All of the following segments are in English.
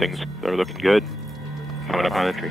Things are looking good. Coming up on entry.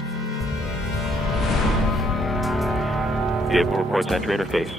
Vehicle reports entry interface.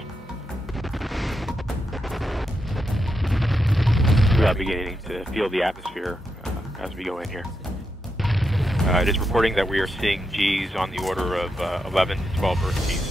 We are beginning to feel the atmosphere uh, as we go in here. Uh, it is reporting that we are seeing G's on the order of uh, 11 to 12 Earth G's.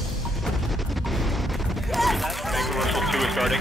Commercial 2 is starting.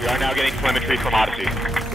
We are now getting telemetry from Odyssey.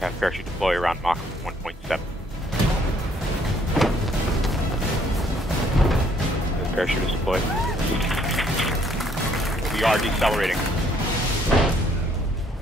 Should have parachute deploy around Mach 1.7. The parachute is deployed. We are decelerating.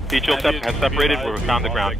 heat shield sep- has separated. We're found the ground.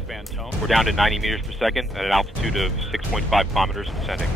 We're down to 90 meters per second at an altitude of 6.5 kilometers descending.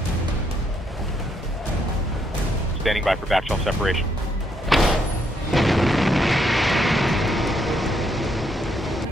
Standing by for back separation.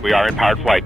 We are in powered flight.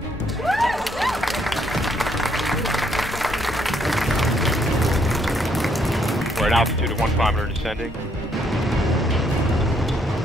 We're at altitude of one kilometer descending.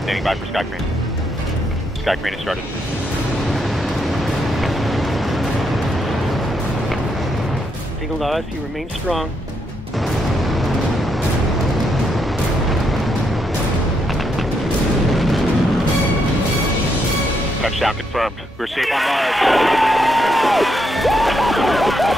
Standing by for sky crane. Sky crane has started. Signal to us, you remain strong. Touchdown confirmed. We're safe on Mars.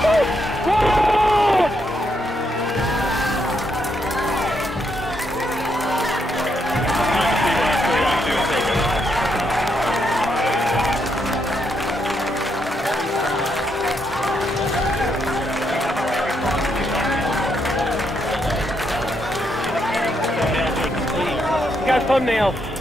Got thumbnails.